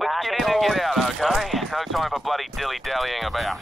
Let's get in and get out, okay? No time for bloody dilly-dallying about.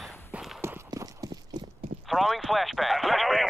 Throwing flashbang. Flashbang.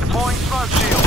Deploying smoke shield.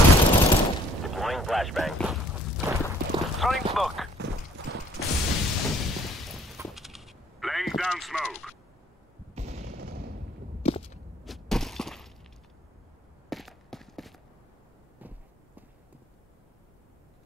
Down smoke.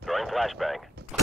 Throwing flashbang.